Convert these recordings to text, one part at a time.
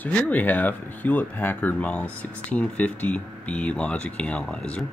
So here we have a Hewlett Packard Model 1650B logic analyzer.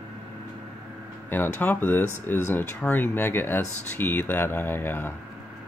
And on top of this is an Atari Mega ST that I uh,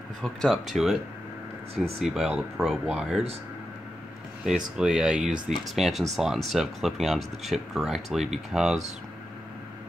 have hooked up to it. As you can see by all the probe wires. Basically I use the expansion slot instead of clipping onto the chip directly because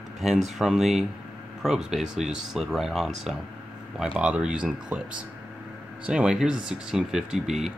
the pins from the probes basically just slid right on so why bother using clips. So anyway, here's the 1650B.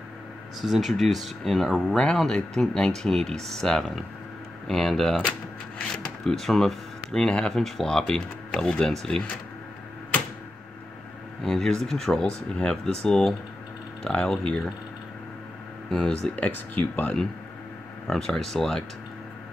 This was introduced in around, I think, 1987. And uh, boots from a three and a half inch floppy, double density. And here's the controls. You have this little dial here. And there's the execute button. Or I'm sorry, select.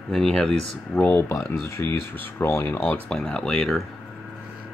And then you have these roll buttons, which are used for scrolling, and I'll explain that later.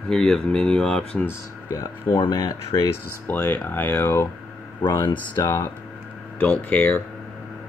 Here you have menu options. You got format, trace, display, I.O., run, stop, don't care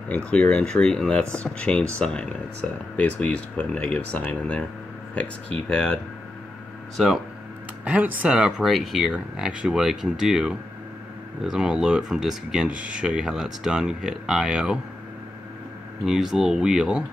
and clear entry and that's change sign. It's uh, basically used to put a negative sign in there hex keypad. So I have it set up right here. Actually what I can do is I'm going to load it from disk again just to show you how that's done. You hit IO and use the little wheel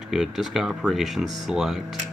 to go to disk operations select.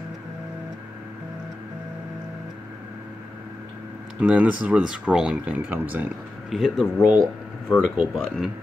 And then this is where the scrolling thing comes in. If you hit the roll vertical button,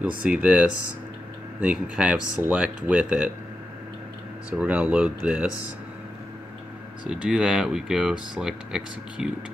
you'll see this. Then you can kind of select with it. So we're going to load this. So to do that, we go select execute,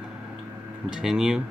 continue.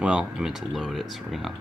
Well, I meant to load it, so we're going to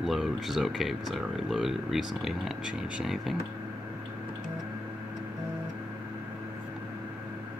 load, which is okay because I already loaded it recently and hadn't changed anything.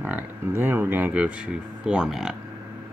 Alright, and then we're going to go to format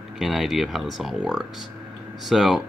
to get an idea of how this all works. So,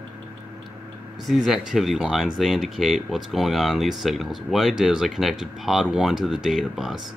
see these activity lines, they indicate what's going on in these signals. What I did is I connected pod 1 to the data bus,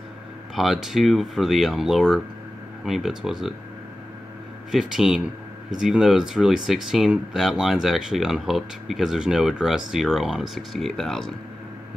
pod 2 for the um, lower, how many bits was it? 15, because even though it's really 16, that line's actually unhooked because there's no address 0 on a 68,000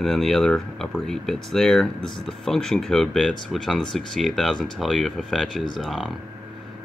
and then the other upper 8 bits there. This is the function code bits, which on the 68000 tell you if a fetch is um,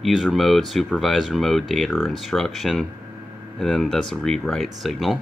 user mode, supervisor mode, data, or instruction, and then that's a read-write signal.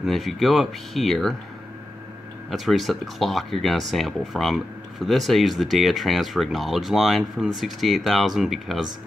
And then if you go up here, that's where you set the clock you're going to sample from. For this I use the data transfer acknowledge line from the 68000 because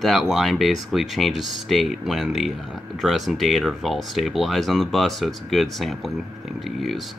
that line basically changes state when the uh, address and data have all stabilized on the bus, so it's a good sampling thing to use.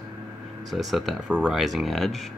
So I set that for rising edge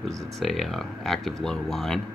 because it's a uh, active low line.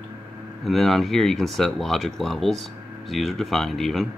And then on here you can set logic levels, it's user defined even.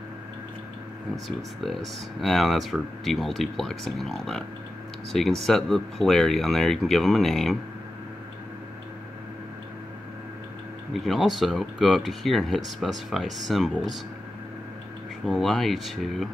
Let's see what's this. Now that's for demultiplexing and all that. So you can set the polarity on there, you can give them a name. You can also go up to here and hit specify symbols, which will allow you to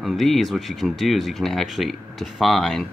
on these, what you can do is you can actually define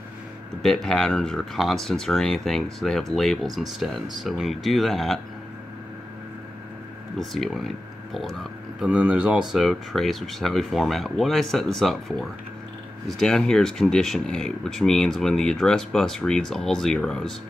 the bit patterns or constants or anything so they have labels instead. So when you do that, you'll see it when I pull it up. But then there's also trace, which is how we format. What I set this up for is down here is condition A, which means when the address bus reads all zeros,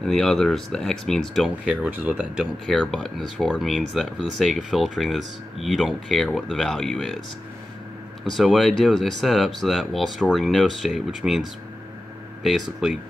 and the others, the X means don't care, which is what that don't care button is for. It means that for the sake of filtering this, you don't care what the value is. And so what I did was I set up so that while storing no state, which means basically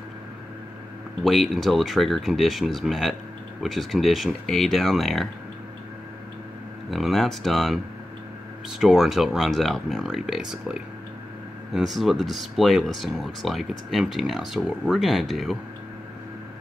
wait until the trigger condition is met, which is condition A down there. And then when that's done, store until it runs out of memory, basically. And this is what the display listing looks like. It's empty now. So what we're going to do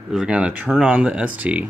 is we're going to turn on the ST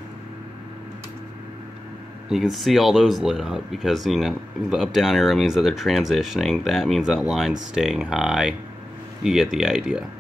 you can see all those lit up because, you know, the up-down arrow means that they're transitioning. That means that line's staying high. You get the idea.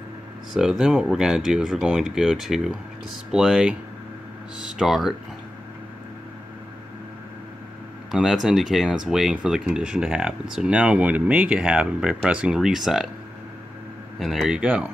So then what we're going to do is we're going to go to Display, Start, and that's indicating that's waiting for the condition to happen. So now I'm going to make it happen by pressing Reset. And there you go.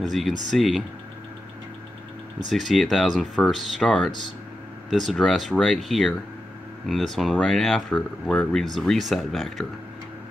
As you can see, and 68,000 first starts, this address right here, and this one right after where it reads the reset vector.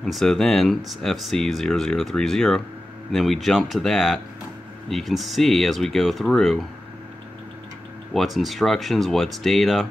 And so then it's FC0030, and then we jump to that. You can see as we go through what's instructions, what's data,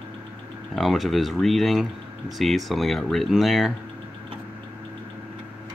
how much of it is reading. You can see something got written there.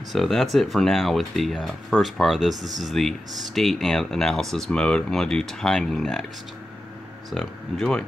So that's it for now with the uh, first part of this. This is the state and analysis mode. I'm going to do timing next. So enjoy.